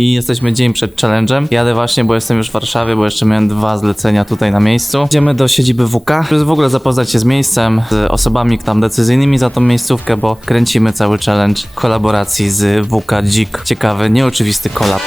I jesteśmy dzień przed challenge'em. Jadę właśnie, bo jestem już w Warszawie, bo jeszcze miałem dwa zlecenia tutaj na miejscu. Idziemy do siedziby WK, żeby w ogóle zapoznać się z miejscem, z osobami tam decyzyjnymi za tą miejscówkę, bo kręcimy cały challenge w kolaboracji z WK Dzik. Ciekawy, nieoczywisty kolab.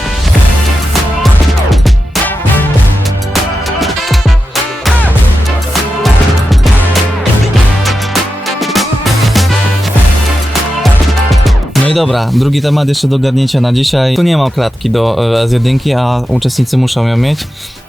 I dobra, drugi temat jeszcze do garnięcia na dzisiaj. Tu nie ma klatki do e, S1, a uczestnicy muszą ją mieć,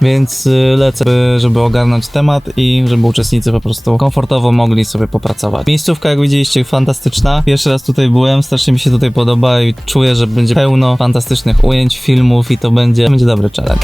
więc y, lecę, by- żeby ogarnąć temat i żeby uczestnicy po prostu komfortowo mogli sobie popracować. Miejscówka, jak widzieliście, fantastyczna. Pierwszy raz tutaj byłem, strasznie mi się tutaj podoba i czuję, że będzie pełno fantastycznych ujęć, filmów i to będzie, będzie dobry challenge.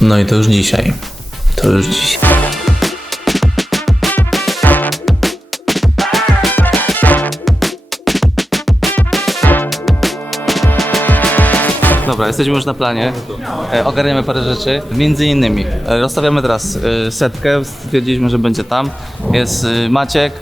No i to już dzisiaj. To już dzisiaj. Dobra, jesteśmy już na planie. E, ogarniamy parę rzeczy. Między innymi e, rozstawiamy teraz e, setkę. Stwierdziliśmy, że będzie tam. Jest Maciek,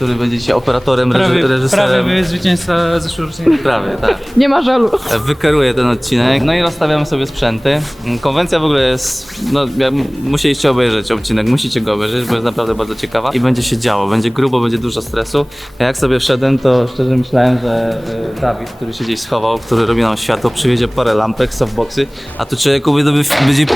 który będzie dzisiaj operatorem, reży- Prawie, reżyserem. prawie zwycięzca zeszłorocznego. Prawie, tak. Nie ma żalu. Wykeruję ten odcinek. No i rozstawiamy sobie sprzęty. Konwencja w ogóle jest. No, ja, musieliście obejrzeć odcinek, musicie go obejrzeć, bo jest naprawdę bardzo ciekawa. I będzie się działo, będzie grubo, będzie dużo stresu. Ja jak sobie wszedłem, to szczerze myślałem, że e, Dawid, który się gdzieś schował, który robi nam światło, przywiezie parę lampek, softboxy, a tu człowieku będzie, będzie p-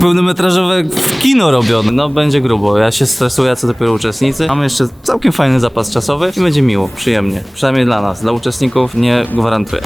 pełnometrażowe kino robione. No będzie grubo. Ja się stresuję, a co dopiero uczestnicy. Mamy jeszcze całkiem fajny zapas czasowy i będzie miło, przyjemnie. Przynajmniej dla nas. Dla uczestników nie gwarantuję.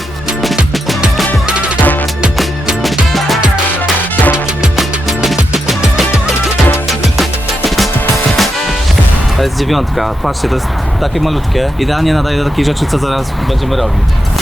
To jest dziewiątka. Patrzcie, to jest takie malutkie. Idealnie nadaje do takich rzeczy, co zaraz będziemy robić.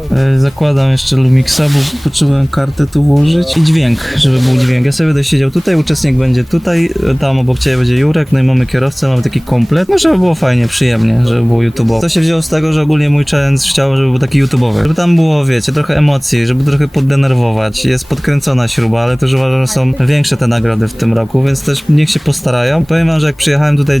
Zakładam jeszcze Lumixa, bo potrzebowałem kartę tu włożyć i dźwięk, żeby był dźwięk. Ja sobie będę siedział tutaj, uczestnik będzie tutaj, e, tam obok ciebie będzie Jurek, no i mamy kierowcę, mamy taki komplet. No żeby było fajnie, przyjemnie, żeby było YouTube'owo. To się wzięło z tego, że ogólnie mój challenge chciałem, żeby był taki YouTube'owy. Żeby tam było, wiecie, trochę emocji, żeby trochę poddenerwować. Jest podkręcona śruba, ale też uważam, że są większe te nagrody w tym roku, więc też niech się postarają. Powiem wam, że jak przyjechałem tutaj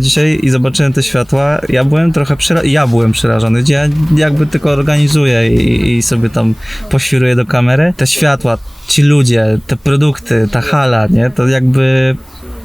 dzisiaj i zobaczyłem te światła, ja byłem trochę przera- ja byłem przerażony. Ja jakby tylko organizuję i, i sobie tam poświruję do kamery. Te światła, ci ludzie, te produkty, ta hala, nie? To jakby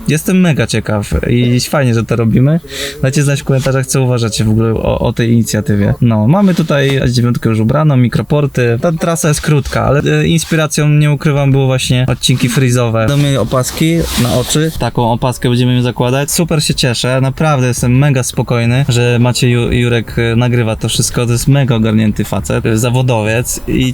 Jestem mega ciekaw i fajnie, że to robimy. Dajcie znać w komentarzach, co uważacie w ogóle o, o tej inicjatywie. No, mamy tutaj S9 już ubraną, mikroporty. Ta trasa jest krótka, ale e, inspiracją, nie ukrywam, były właśnie odcinki frizowe. Będą mieli opaski na oczy. Taką opaskę będziemy im zakładać. Super się cieszę, naprawdę jestem mega spokojny, że Maciej Ju- Jurek e, nagrywa to wszystko. To jest mega ogarnięty facet, e, zawodowiec i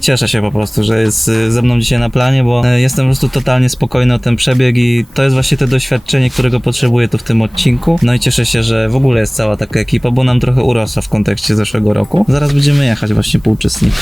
cieszę się po prostu, że jest ze mną dzisiaj na planie, bo jestem po prostu totalnie spokojny o ten przebieg i to jest właśnie to doświadczenie, którego potrzebuję tu w tym odcinku. No i cieszę się, że w ogóle jest cała taka ekipa, bo nam trochę urosła w kontekście zeszłego roku. Zaraz będziemy jechać właśnie po uczestnika.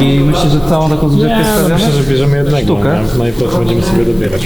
I myślę, że całą taką zgrzewkę Nie, myślę, że bierzemy jednego. Sztukę? nie? Najpierw będziemy sobie dobierać.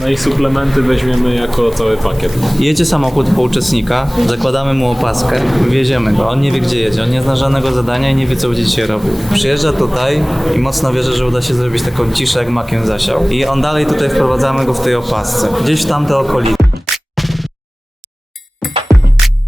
No i suplementy weźmiemy jako cały pakiet. Jedzie samochód po uczestnika, zakładamy mu opaskę, wieziemy go. On nie wie, gdzie jedzie, on nie zna żadnego zadania i nie wie, co będzie dzisiaj robił. Przyjeżdża tutaj i mocno wierzę, że uda się zrobić taką ciszę, jak makiem zasiał. I on dalej tutaj wprowadzamy go w tej opasce, gdzieś w tamte okolice.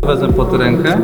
Wezmę pod rękę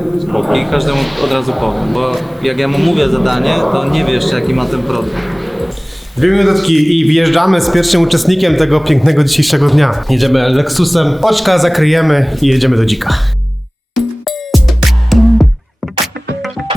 i każdemu od razu powiem, bo jak ja mu mówię zadanie, to on nie wie jeszcze, jaki ma ten produkt. Dwie minutki i wjeżdżamy z pierwszym uczestnikiem tego pięknego dzisiejszego dnia. Jedziemy Lexusem, oczka zakryjemy i jedziemy do dzika.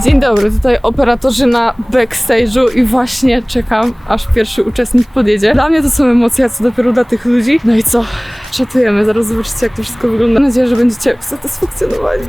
Dzień dobry, tutaj operatorzy na backstage'u i właśnie czekam, aż pierwszy uczestnik podjedzie. Dla mnie to są emocje, a co dopiero dla tych ludzi. No i co? Czatujemy, zaraz zobaczycie jak to wszystko wygląda. Mam nadzieję, że będziecie usatysfakcjonowani.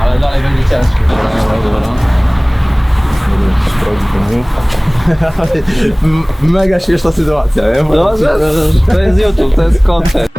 Ale dalej będzie ciężko. Mega śmieszna sytuacja, nie? No, to jest YouTube, to jest content.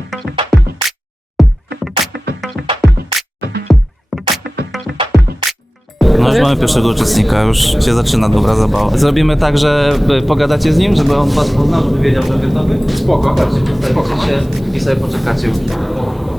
No już mamy pierwszego uczestnika, już się zaczyna dobra zabawa. Zrobimy tak, że y, pogadacie z nim, żeby on was poznał, żeby wiedział, że gotowy? Spoko. Chodźcie, postawicie się i sobie poczekacie. Timer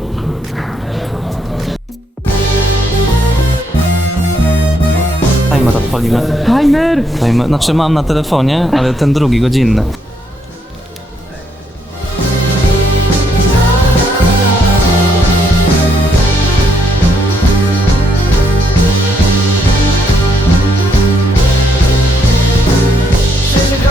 odpalimy. Timer! Timer, znaczy mam na telefonie, ale ten drugi, godzinny.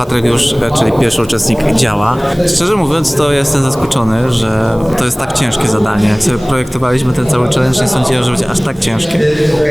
Patryk już, czyli pierwszy uczestnik, działa. Szczerze mówiąc, to jestem zaskoczony, że to jest tak ciężkie zadanie. Jak sobie projektowaliśmy ten cały challenge, nie sądziłem, że będzie aż tak ciężkie,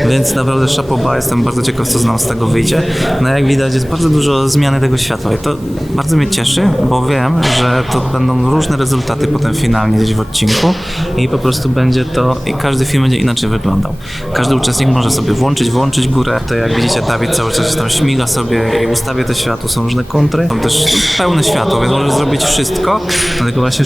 więc naprawdę szapoba, jestem bardzo ciekaw, co z nam z tego wyjdzie. No jak widać, jest bardzo dużo zmiany tego światła i to bardzo mnie cieszy, bo wiem, że to będą różne rezultaty potem finalnie gdzieś w odcinku i po prostu będzie to, i każdy film będzie inaczej wyglądał. Każdy uczestnik może sobie włączyć, włączyć górę, to jak widzicie Dawid cały czas tam śmiga sobie i ustawia to światło, są różne kontry, są też pełne światło, więc może zrobić wszystko, dlatego właśnie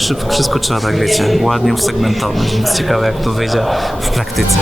szybko, wszystko trzeba tak wiecie, ładnie usegmentować, więc ciekawe jak to wyjdzie w praktyce.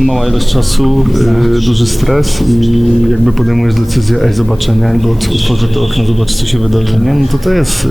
Mała ilość czasu, y, duży stres i jakby podejmujesz decyzję, ej zobaczenia, od- otworzę to okno, zobacz co się wydarzy, nie? No to to jest y,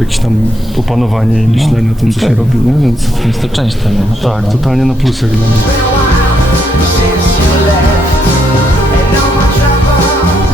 jakieś tam opanowanie i myślenie o tym, co się robi, nie? Więc Jest to część tego. tak, totalnie na plus jak dla mnie.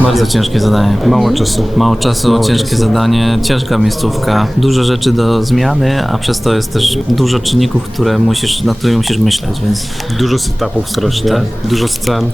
Bardzo ciężkie zadanie. Mało czasu. Mało czasu, Mało ciężkie czasu. zadanie, ciężka miejscówka, dużo rzeczy do zmiany, a przez to jest też dużo czynników, które musisz, nad którymi musisz myśleć, więc Dużo setupów strasznie, dużo scen,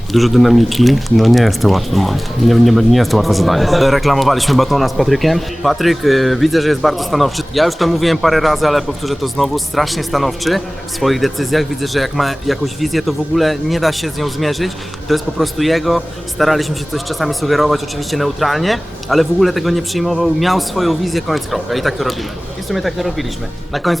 dużo dynamiki. No nie jest to łatwe. Nie, nie, nie jest to łatwe zadanie. reklamowaliśmy batona z Patrykiem. Patryk y, widzę, że jest bardzo stanowczy. Ja już to mówiłem parę razy, ale powtórzę to znowu, strasznie stanowczy w swoich decyzjach. Widzę, że jak ma jakąś wizję, to w ogóle nie da się z nią zmierzyć. To jest po prostu jego. Staraliśmy się coś czasami sugerować, oczywiście neutralnie, ale w ogóle tego nie przyjmował. Miał swoją wizję, koniec kropka i tak to robimy. I w sumie tak to robiliśmy. Na koniec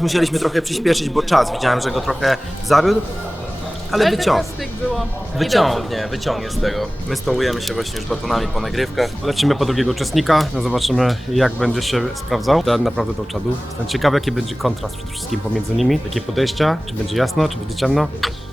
musieliśmy trochę przyspieszyć, bo czas, widziałem, że go trochę zawiódł. Ale wyciąg. było Wyciągnie, wyciągnie z tego. My stołujemy się właśnie już batonami po nagrywkach. Lecimy po drugiego uczestnika, no zobaczymy jak będzie się sprawdzał. To naprawdę do czadu. Jestem ciekawy jaki będzie kontrast przede wszystkim pomiędzy nimi. Jakie podejścia, czy będzie jasno, czy będzie ciemno.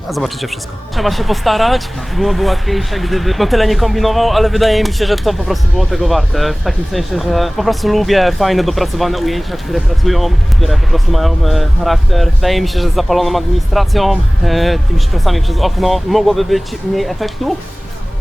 A zobaczycie wszystko. Trzeba się postarać, byłoby łatwiejsze, gdyby no tyle nie kombinował, ale wydaje mi się, że to po prostu było tego warte. W takim sensie, że po prostu lubię fajne, dopracowane ujęcia, które pracują, które po prostu mają e, charakter. Wydaje mi się, że z zapaloną administracją, e, tymi szklosami przez okno mogłoby być mniej efektu.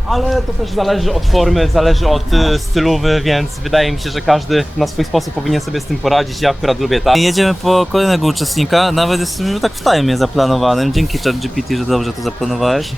Ale to też zależy od formy, zależy od e, stylowy, więc wydaje mi się, że każdy na swój sposób powinien sobie z tym poradzić. Ja akurat lubię tak. Jedziemy po kolejnego uczestnika, nawet jesteśmy tak w time zaplanowanym, dzięki ChatGPT, że dobrze to zaplanowałeś.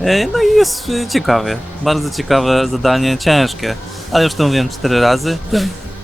E, No i jest e, ciekawie, bardzo ciekawe zadanie, ciężkie, ale już to mówiłem cztery razy.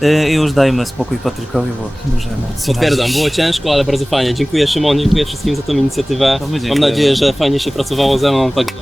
E, I już dajmy spokój Patrykowi, bo duże emocje. Potwierdzam, było ciężko, ale bardzo fajnie. Dziękuję Szymon, dziękuję wszystkim za tą inicjatywę. Mam nadzieję, że fajnie się pracowało ze mną, także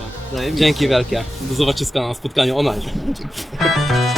dzięki wielkie. Do zobaczyska na spotkaniu online.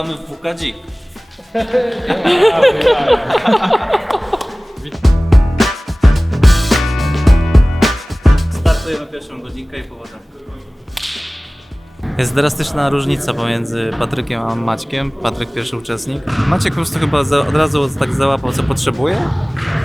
Witamy w WKDzik. Startujemy pierwszą godzinkę i powodzenia. Jest drastyczna różnica pomiędzy Patrykiem a Maćkiem. Patryk pierwszy uczestnik. Maciek po prostu chyba za, od razu tak załapał co potrzebuje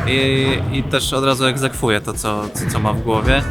i, i też od razu egzekwuje to co, co, co ma w głowie.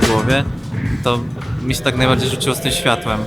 w głowie, to mi się tak najbardziej rzuciło z tym światłem.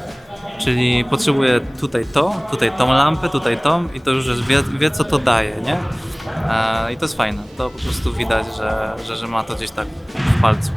Czyli potrzebuję tutaj to, tutaj tą lampę, tutaj tą i to już wie, wie co to daje, nie? E, I to jest fajne. To po prostu widać, że, że, że ma to gdzieś tak w palcu.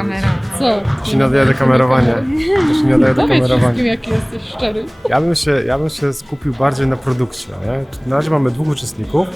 Co? To się nadaje do kamerowania. To się nadaje do Powiedz kamerowania. wszystkim, jaki jesteś szczery. Ja bym się, ja bym się skupił bardziej na produkcji. Nie? Na razie mamy dwóch uczestników.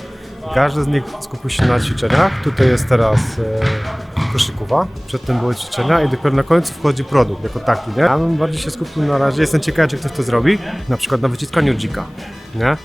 Każdy z nich skupił się na ćwiczeniach. Tutaj jest teraz e, koszykowa. Przedtem były ćwiczenia i dopiero na końcu wchodzi produkt jako taki. Nie? Ja bym bardziej się skupił na razie. Jestem ciekawy, czy ktoś to zrobi. Na przykład na wyciskaniu dzika. Nie?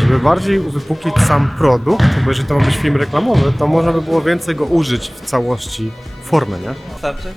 Żeby bardziej uwypuklić sam produkt, bo jeżeli to ma być film reklamowy, to można by było więcej go użyć w całości formy, nie? Wystarczy?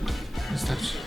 Wystarczy.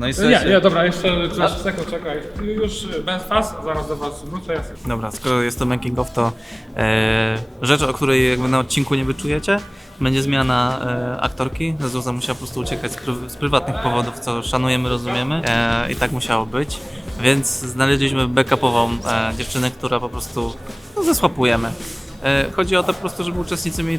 No i Nie, słuchajcie, nie, dobra, jeszcze 13 sekund, czekaj. Już bez was, zaraz do was wrócę. Ja sobie Dobra, skoro jest to making of, to e, rzecz, o której jakby na odcinku nie wyczujecie, będzie zmiana e, aktorki. Zuza musiała po prostu uciekać z, z prywatnych powodów, co szanujemy, rozumiemy e, i tak musiało być. Więc znaleźliśmy backupową e, dziewczynę, która po prostu no, zesłapujemy. E, Chodzi o to po prostu, żeby uczestnicy mieli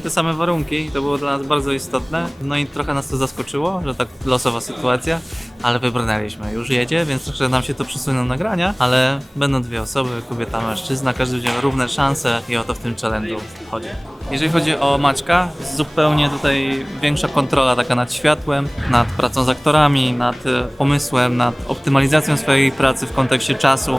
te same warunki i to było dla nas bardzo istotne. No i trochę nas to zaskoczyło, że tak losowa sytuacja, ale wybrnęliśmy. Już jedzie, więc trochę nam się to przesuną nagrania, ale będą dwie osoby, kobieta, mężczyzna, każdy będzie miał równe szanse i o to w tym challenge'u chodzi. Jeżeli chodzi o Maćka, zupełnie tutaj większa kontrola taka nad światłem, nad pracą z aktorami, nad e, pomysłem, nad optymalizacją swojej pracy w kontekście czasu.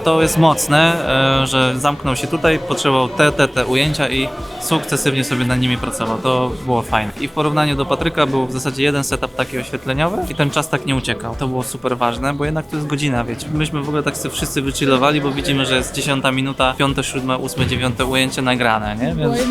To jest mocne, e, że zamknął się tutaj, potrzebował te, te, te ujęcia i sukcesywnie sobie nad nimi pracował. To było fajne. I w porównaniu do Patryka był w zasadzie jeden setup taki oświetleniowy i ten czas tak nie uciekał. To było super ważne, bo jednak to jest godzina, wiecie. Myśmy w ogóle tak sobie wszyscy wychillowali, bo widzimy, że jest 10 minuta, 5, 7, 8, 9 ujęcie nagrane, nie? Więc...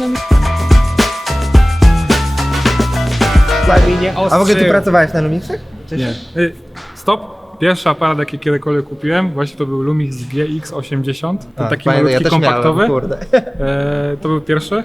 A w ogóle ty pracowałeś na Lumixach? Nie. Y, Stop. Pierwszy aparat, jaki kiedykolwiek kupiłem, właśnie to był Lumix GX80. To taki malutki, kompaktowy. E, to był pierwszy.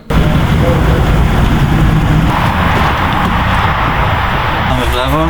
Mamy w lewo.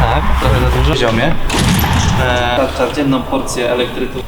Tak, trochę za dużo. W poziomie. E, tarcza dzienną porcję elektrytu.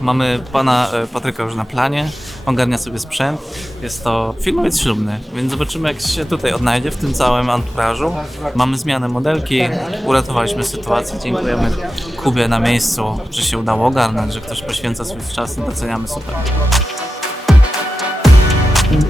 Mamy pana e, Patryka już na planie, ogarnia sobie sprzęt. Jest to filmowiec ślubny, więc zobaczymy jak się tutaj odnajdzie w tym całym anturażu. Mamy zmianę modelki, uratowaliśmy sytuację, dziękujemy Kubie na miejscu, że się udało ogarnąć, że ktoś poświęca swój czas i doceniamy super.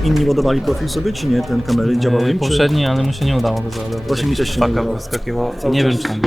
Inni ładowali profil sobie, czy nie? Ten kamery działały im? Czy... Poprzedni, ale mu się nie udało go załadować. Właśnie mi też się nie Faka udało. wyskakiwał. Nie wiem czemu.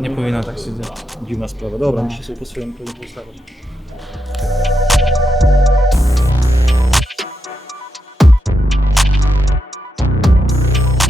Nie powinno tak się dziać. Dziwna sprawa. Dobra, muszę sobie po swojemu postawić.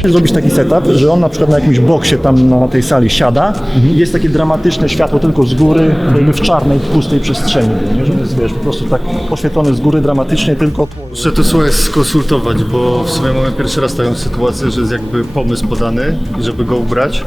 Zrobić taki setup, że on na przykład na jakimś boksie tam na tej sali siada i jest takie dramatyczne światło tylko z góry, jakby w czarnej, pustej przestrzeni, nie? że jest wiesz, po prostu tak oświetlony z góry dramatycznie tylko Muszę to słuchaj skonsultować, bo w sumie mamy pierwszy raz taką sytuację, że jest jakby pomysł podany, żeby go ubrać,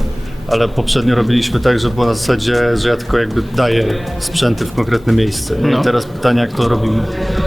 ale poprzednio robiliśmy tak, że było na zasadzie, że ja tylko jakby daję sprzęty w konkretne miejsce. I teraz pytanie, jak to robimy?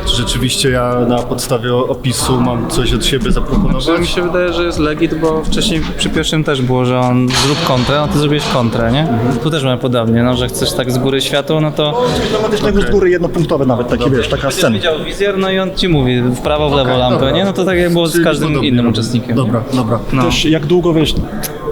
Czy rzeczywiście ja na podstawie opisu mam coś od siebie zaproponować? Znaczy, mi się wydaje, że jest legit, bo wcześniej przy pierwszym też było, że on zrób kontrę, no ty zrobiłeś kontrę, nie? Tu też mamy podobnie, no, że chcesz tak z góry światło, no to dramatycznego z góry jednopunktowe nawet, takie wiesz, taka scena. widział wizjer, no i on ci mówi w prawo, w lewo lampę, dobra. nie? No to tak jak było z każdym podobnie innym robimy. uczestnikiem. Dobra, dobra. No. Też jak długo wiesz,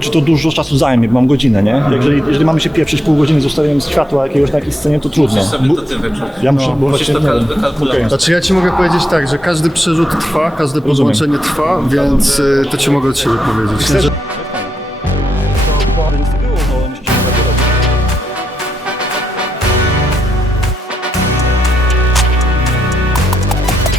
czy to dużo czasu zajmie, mam godzinę, nie? Jeżeli, jeżeli mamy się pieprzyć pół godziny z ustawieniem światła jakiegoś na jakiejś scenie, to trudno. sobie to ty wyczuć. Ja muszę, bo Musisz właśnie to nie kal- wiem. wykalkulować. Znaczy ja ci mogę powiedzieć tak, że każdy przerzut trwa, każde podłączenie trwa, więc y, to ci mogę od siebie powiedzieć. Że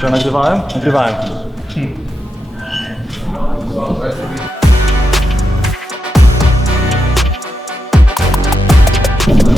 Czy ja nagrywałem? Nagrywałem.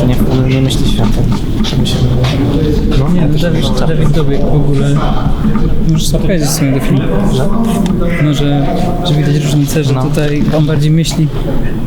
Nie, nie myśli światem. Wydaje. No nie, Dawid, Dawid Dobiek w ogóle. Możesz sobie powiedzieć w sumie do filmu. No, że, że widać różnicę, że tutaj on bardziej myśli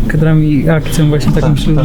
kadrami i akcją właśnie taką ślubną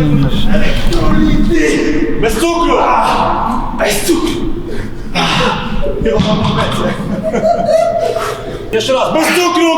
Jeszcze raz, bez cukru!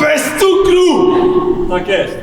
Bez cukru! Tak jest.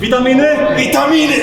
Witaminy? Witaminy!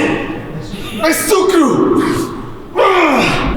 Bez cukru!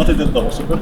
A ty też dobra, super.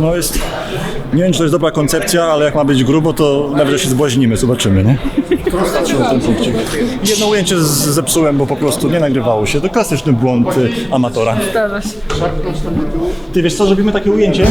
No jest, nie wiem czy to jest dobra koncepcja, ale jak ma być grubo, to nawet się zbłaźnimy, zobaczymy, nie? Ten punkcik. Jedno ujęcie z- zepsułem, bo po prostu nie nagrywało się. To klasyczny błąd y, amatora. Zdarza się. Ty wiesz co, zrobimy takie ujęcie?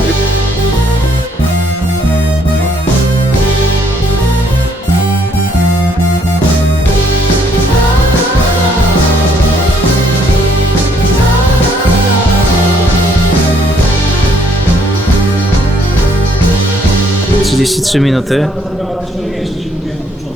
33 minuty.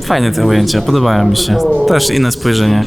Fajne te ujęcia, podobają mi się. Też inne spojrzenie.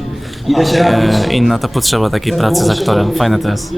E, inna ta potrzeba takiej pracy z aktorem. Fajne to jest.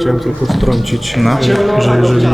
Chciałem tylko wtrącić, No. że jeżeli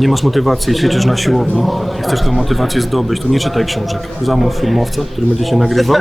nie masz motywacji i ćwiczysz na siłowni i chcesz tę motywację zdobyć, to nie czytaj książek. Zamów filmowca, który będzie cię nagrywał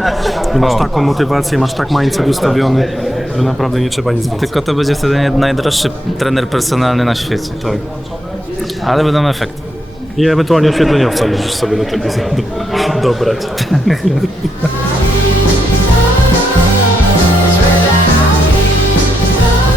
i masz taką motywację, masz tak mindset ustawiony, że naprawdę nie trzeba nic więcej. Tylko to będzie wtedy najdroższy trener personalny na świecie. Tak. Ale będą efekty. I ewentualnie oświetleniowca możesz sobie do tego do, dobrać.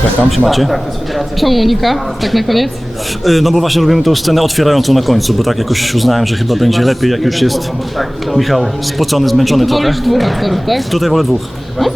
Jak tam się macie? Czemu Monika? Tak na koniec? Y, No bo właśnie robimy tą scenę otwierającą na końcu, bo tak jakoś uznałem, że chyba będzie lepiej, jak już jest Michał spocony, zmęczony trochę. Wolisz dwóch aktorów, tak? Tutaj wolę dwóch.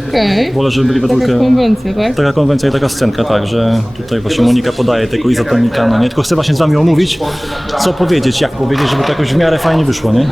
Okej. Wolę, żeby byli we Taka dwójkę. konwencja, tak? Taka konwencja i taka scenka, tak, że tutaj właśnie Monika podaje tego izotonika, no nie? Tylko chcę właśnie z wami omówić, co powiedzieć, jak powiedzieć, żeby to jakoś w miarę fajnie wyszło, nie?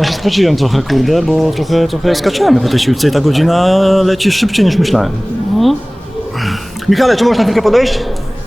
A się spociłem trochę, kurde, bo trochę, trochę skaczemy po tej siłce i ta godzina leci szybciej niż myślałem. Michale, czy możesz na chwilkę podejść?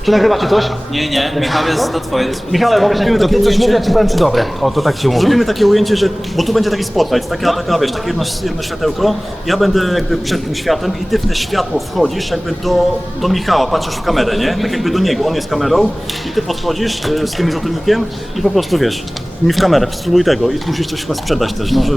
Czy nagrywacie coś? Nie, nie, Michał jest to twoje. Michale, mogę zrobimy takie Coś mówię, ci powiem, czy dobre. O, to tak się mówi. Zrobimy takie ujęcie, że, bo tu będzie taki spotlight, taka, taka wiesz, takie jedno, jedno światełko. Ja będę jakby przed tym światłem i ty w te światło wchodzisz jakby do, do Michała, patrzysz w kamerę, nie? Tak jakby do niego, on jest kamerą i ty podchodzisz y, z tym izotonikiem i po prostu wiesz, mi w kamerę, spróbuj tego i musisz coś chyba sprzedać też, no że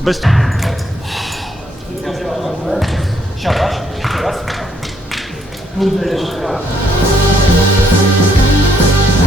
bez... Siadasz, teraz.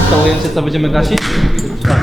To ujęcie co będziemy gasić?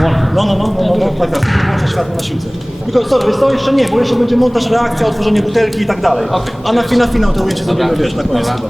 No, no, no, no, no, no tak, tak, włączę światło na siłce. Tylko, sorry, wiesz co, jeszcze nie, bo jeszcze będzie montaż, reakcja, otworzenie butelki i tak dalej. A na, fi- na finał to ujęcie zrobimy, wiesz, na koniec chyba.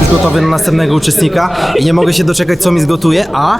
Już gotowy na następnego uczestnika i nie mogę się doczekać, co mi zgotuje, a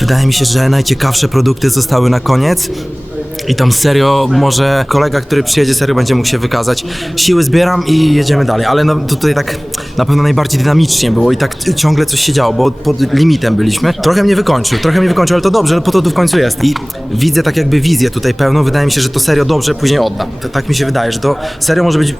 wydaje mi się, że najciekawsze produkty zostały na koniec. I tam serio, może kolega, który przyjedzie, serio będzie mógł się wykazać. Siły zbieram i jedziemy dalej, ale no, tutaj tak na pewno najbardziej dynamicznie było i tak ciągle coś się działo, bo pod limitem byliśmy. Trochę mnie wykończył, trochę mnie wykończył, ale to dobrze, no po to tu w końcu jest. I widzę tak jakby wizję tutaj pełną, wydaje mi się, że to serio dobrze później oddam. To, tak mi się wydaje, że to serio może być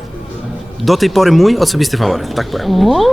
do tej pory mój osobisty faworyt, tak powiem. O,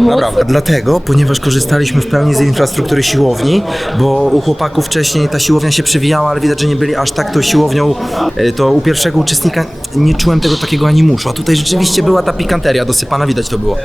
No, naprawdę. Dlatego, ponieważ korzystaliśmy w pełni z infrastruktury siłowni, bo u chłopaków wcześniej ta siłownia się przewijała, ale widać, że nie byli aż tak tą siłownią, e, to u pierwszego uczestnika nie czułem tego takiego animuszu, a tutaj rzeczywiście była ta pikanteria dosypana, widać to było.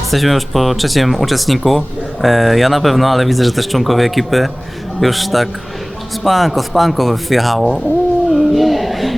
Jesteśmy już po trzecim uczestniku. E, ja na pewno, ale widzę, że też członkowie ekipy już tak spanko, spanko wjechało.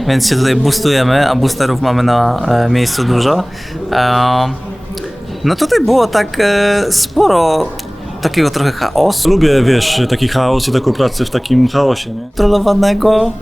Więc się tutaj boostujemy, a boosterów mamy na e, miejscu dużo. E, no tutaj było tak e, sporo takiego trochę chaosu. Lubię, wiesz, taki chaos i taką pracę w takim chaosie, nie? kontrolowanego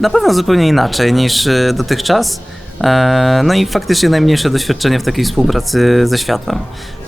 na pewno zupełnie inaczej niż dotychczas. E, No i faktycznie najmniejsze doświadczenie w takiej współpracy ze światłem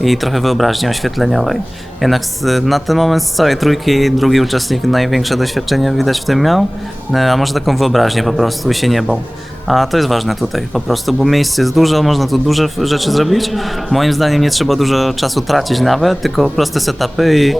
i trochę wyobraźni oświetleniowej. Jednak na ten moment z całej trójki drugi uczestnik największe doświadczenie widać w tym miał, e, a może taką wyobraźnię po prostu i się nie bał. A to jest ważne tutaj po prostu, bo miejsc jest dużo, można tu duże rzeczy zrobić. Moim zdaniem nie trzeba dużo czasu tracić nawet, tylko proste setupy i,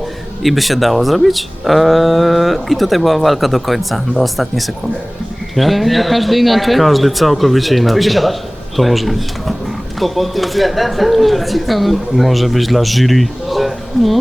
i by się dało zrobić. Eee, I tutaj była walka do końca, do ostatniej sekundy. Nie? że każdy inaczej. Każdy całkowicie inaczej. To może być. Ciekawe. Może być dla jury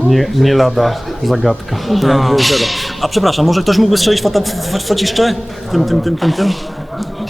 nie, nie lada zagadka. Zero. A przepraszam, może ktoś mógłby strzelić fota, f- f- fociszcze? Tym, tym, tym, tym, tym?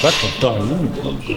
Tak? Tak. Dobrze.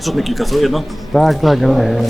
Zróbmy kilka, co? Jedno? Tak, tak, ale nie, nie.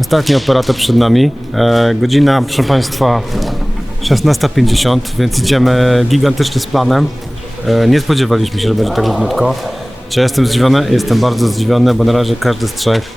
Ostatni operator przed nami. E, godzina, proszę Państwa, 16.50, więc idziemy gigantycznie z planem. E, nie spodziewaliśmy się, że będzie tak równiutko. Czy jestem zdziwiony? Jestem bardzo zdziwiony, bo na razie każdy z trzech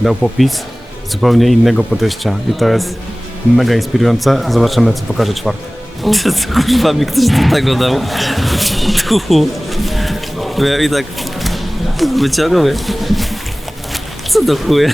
dał popis zupełnie innego podejścia i to jest mega inspirujące. Zobaczymy, co pokaże czwarty. Co, co kurwa mi ktoś do tego dał? Tu. Ja i tak wyciągam. Co do chuja?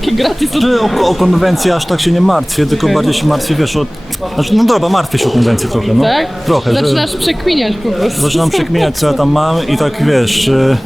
Taki gratis. Czy o, o konwencję aż tak się nie martwię, tylko bardziej się martwię, wiesz, o... Znaczy, no dobra, martwię się o konwencję trochę, no. Tak? Trochę, że... Zaczynasz przekminiać po prostu. Zaczynam przekminiać, co ja tam mam i tak, wiesz... e,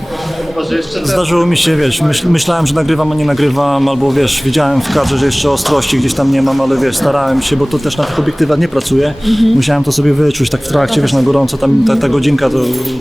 Zdarzyło mi się, wiesz, myśl, myślałem, że nagrywam, a nie nagrywam, albo wiesz, widziałem w kadrze, że jeszcze ostrości gdzieś tam nie mam, ale wiesz, starałem się, bo to też na tych obiektywach nie pracuję. Musiałem to sobie wyczuć tak w trakcie, wiesz, na gorąco, tam ta, ta godzinka to,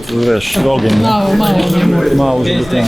to wiesz, ogień? Mało, mało. Mało, żeby ten...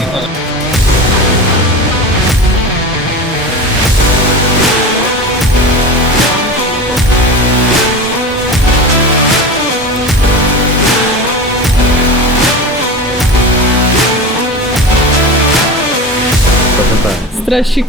Stresik,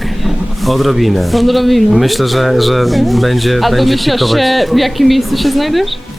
Odrobinę. odrobinę. Myślę, że, że będzie, A będzie domyślasz pikować. się, w jakim miejscu się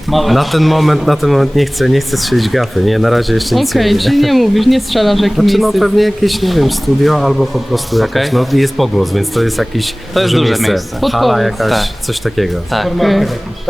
znajdujesz? Na ten moment, na ten moment nie chcę, nie chcę strzelić gafy, nie, na razie jeszcze nic Okej, nie czyli nie mówisz, nie strzelasz w jakim Znaczy no pewnie jakieś, nie wiem, studio albo po prostu jakaś, Okej. no jest pogłos, więc to jest jakiś To jest duże miejsce. Hala jakaś, Tak. coś takiego. Tak. Okej.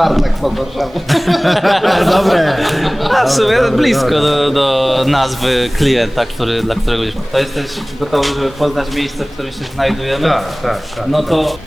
A w sumie blisko do, do nazwy klienta, który, dla którego gdzieś. To jesteś gotowy, żeby poznać miejsce, w którym się znajdujemy? Tak, tak, tak. No to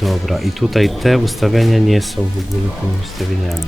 Dobra, i tutaj te ustawienia nie są w ogóle tymi ustawieniami.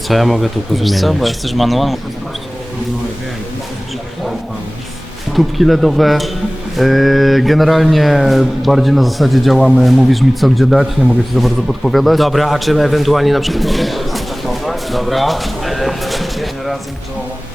Co ja mogę tu pozmieniać? co, bo jesteś manual. Tubki LEDowe. Yy, generalnie bardziej na zasadzie działamy, mówisz mi co gdzie dać, nie mogę ci za bardzo podpowiadać. Dobra, a czy ewentualnie na przykład... Dobra. razem to...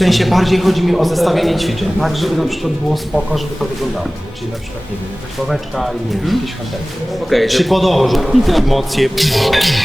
W sensie bardziej chodzi mi o zestawienie ćwiczeń, tak, żeby na przykład było spoko, żeby to wyglądało. Czyli na przykład, nie wiem, jakaś ławeczka i nie wiem, jakieś handelki. Okej, Przykładowo, że emocje...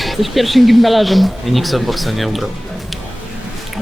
Jesteś pierwszym gimbalarzem. I nikt sobie boksa nie ubrał.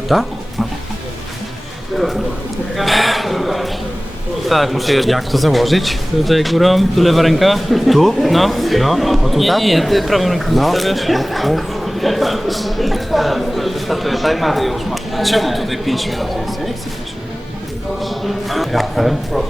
Tak? Tak, muszę jeszcze. Jak to założyć? Tutaj górą, tu lewa ręka. Tu? No. No, o tu Nie, tak? nie, nie, ty prawą ręką No. zostawiasz. Timer i już mam. Czemu tutaj 5 minut jest? Ja nie chcę 5 minut.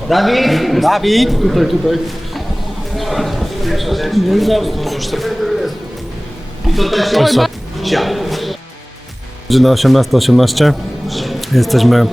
Dawid! Dawid! Tutaj, tutaj. Godzina 18.18. Jesteśmy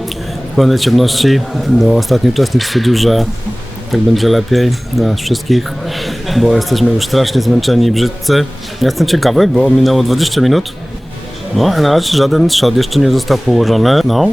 w pełnej ciemności, bo ostatni uczestnik stwierdził, że tak będzie lepiej dla nas wszystkich, bo jesteśmy już strasznie zmęczeni i brzydcy. Jestem ciekawy, bo minęło 20 minut, no a na razie żaden shot jeszcze nie został położony. No,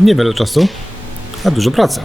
niewiele czasu, a dużo pracy.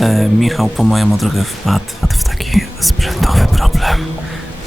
E, Michał po mojemu trochę wpadł w taki sprzętowy problem,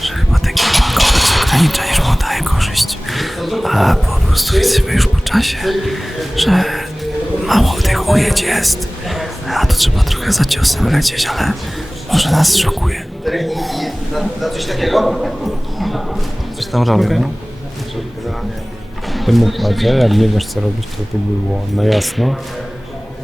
że chyba ten gimbal ogranicza niż mu daje korzyść. A po prostu widzimy już po czasie, że mało tych ujęć jest, a to trzeba trochę za ciosem lecieć, ale może nas szokuje. Coś tam robię. no. W tym układzie, jak nie wiesz co robić, to to było na jasno.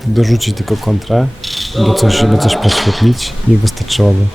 Dorzucić tylko kontrę, do coś, żeby coś podświetlić i wystarczyłoby.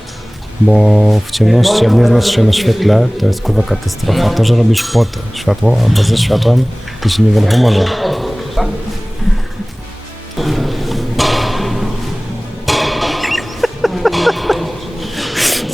Bo w ciemności, jak nie znasz się na świetle, to jest kurwa katastrofa. To, że robisz pod światło albo ze światłem, to się niewiele pomoże.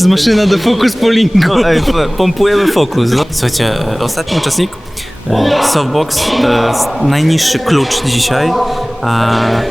Maszyna do focus pullingu. No, ej, pompujemy fokus. Słuchajcie, e, ostatni uczestnik, e, softbox, e, najniższy klucz dzisiaj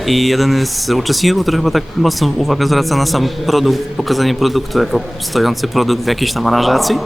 i jeden z uczestników, który chyba tak mocno uwagę zwraca na sam produkt, pokazanie produktu jako stojący produkt w jakiejś tam aranżacji.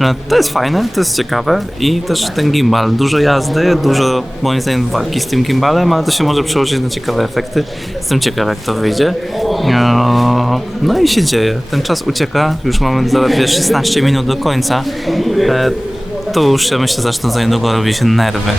E, To jest fajne, to jest ciekawe i też ten gimbal, dużo jazdy, dużo moim zdaniem walki z tym gimbalem, ale to się może przełożyć na ciekawe efekty. Jestem ciekaw jak to wyjdzie. E, No i się dzieje. Ten czas ucieka, już mamy zaledwie 16 minut do końca. E, To już ja myślę zaczną za niedługo robić się nerwy.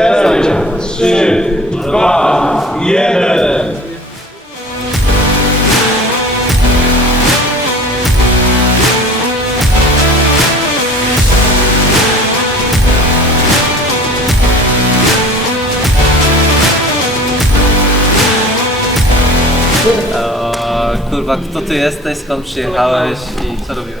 Kurwa, kto ty jesteś, skąd przyjechałeś i co robiłeś?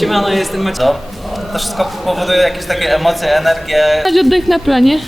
Siemano, jestem Maciej. No, to wszystko powoduje jakieś takie emocje, energię. Chodź oddech na planie.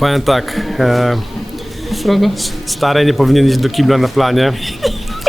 Powiem tak, e, Srogo. stary nie powinien iść do kibla na planie,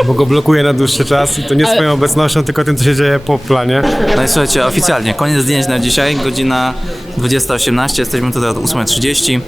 bo go blokuje na dłuższy czas i to nie Ale- swoją obecnością, tylko tym, co się dzieje po planie. No i słuchajcie, oficjalnie, koniec zdjęć na dzisiaj, godzina 20.18, jesteśmy tutaj od 8.30,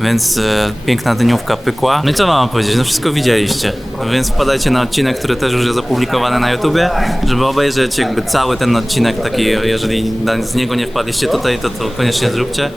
więc e, piękna dniówka pykła. No i co wam mam powiedzieć, no wszystko widzieliście, więc wpadajcie na odcinek, który też już jest opublikowany na YouTubie, żeby obejrzeć jakby cały ten odcinek, taki, jeżeli z niego nie wpadliście tutaj, to to koniecznie zróbcie.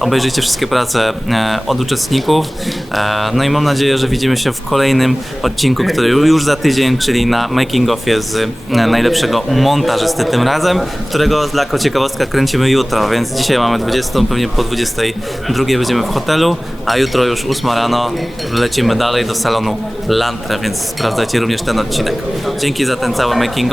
Obejrzyjcie wszystkie prace e, od uczestników, e, no i mam nadzieję, że widzimy się w kolejnym odcinku, który już za tydzień, czyli na making offie z najlepszego montażysty tym razem, którego dla ciekawostka kręcimy jutro, więc dzisiaj mamy 20, pewnie po 22 będziemy w hotelu, a jutro już 8 rano lecimy dalej do salonu Lantre, więc sprawdzajcie również ten odcinek. Dzięki za ten cały making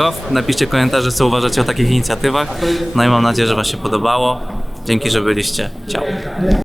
off. Napiszcie komentarze, co uważacie o takich inicjatywach. No i mam nadzieję, że Wam się podobało. Dzięki, że byliście. Ciao.